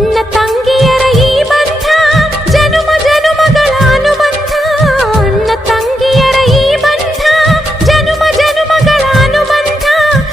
ನನ್ನ ತಂಗಿಯರ ಈ ಬಂಧ, ಜನುಮ ಜನುಮಗಳ ಅನುಬಂಧ. ಅಣ್ಣ ತಂಗಿಯರ ಈ ಬಂಧ, ಜನುಮ ಜನುಮಗಳ ಅನುಬಂಧ.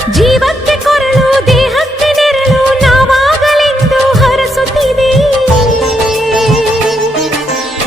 ಜೀವಕ್ಕೆ ಕೊರಳು, ದೇಹಕ್ಕೆ ನೆರಳು, ನಾವಾಗಲೆಂದು ಹರಸುತ್ತಿದೆ.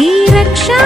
ಈ ರಕ್ಷಾ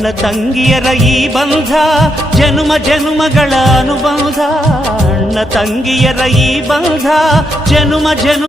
ತಂಗಿಯರ ಈ ಬಂಧ ಜನುಮ ಜನುಮಗಳ ಅನುಬಂಧ ಅಣ್ಣ ತಂಗಿಯರ ಈ ಬಂಧ ಜನುಮ ಜನು